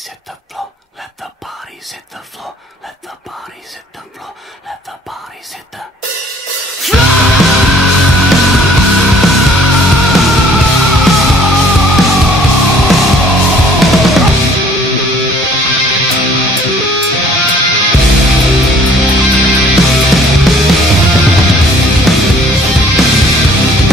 said the